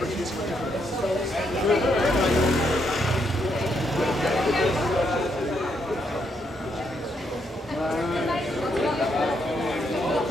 Uh,